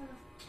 Yeah.